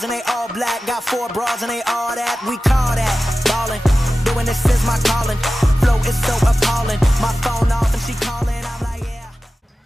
cars and they all black. Got four bras and they all that. We call that ballin'. Doing this is my calling. Flow is so appalling. My phone off and she calling. I'm like, yeah.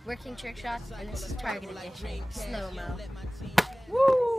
Working trick shots, and this is Target Edition, slow mo. Make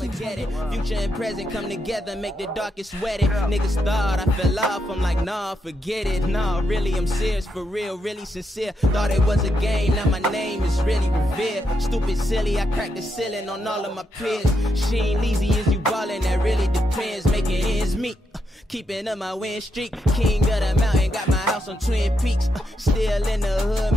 Armageddon. Future and present come together, make the darkest wedding. Niggas thought I fell off, I'm like, nah, forget it. Nah, really, I'm serious, for real, really sincere. Thought it was a game, now my name is really revered. Stupid, silly, I cracked the ceiling on all of my peers. She ain't easy as you ballin', that really depends. Making ends meet. uh, Keeping up my win streak, king of the mountain, got my house on Twin Peaks. uh, Still in the hood,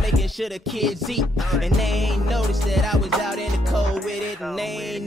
making sure the kids eat. And they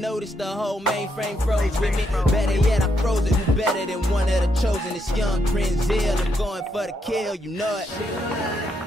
noticed the whole mainframe froze with me. Better yet, I froze it. Better than one of the chosen? It's young Prince Zill. I'm going for the kill, you know it.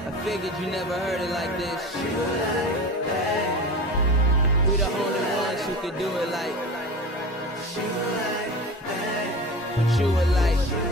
I figured you never heard it like this. We the only ones who could do it like. What you would like.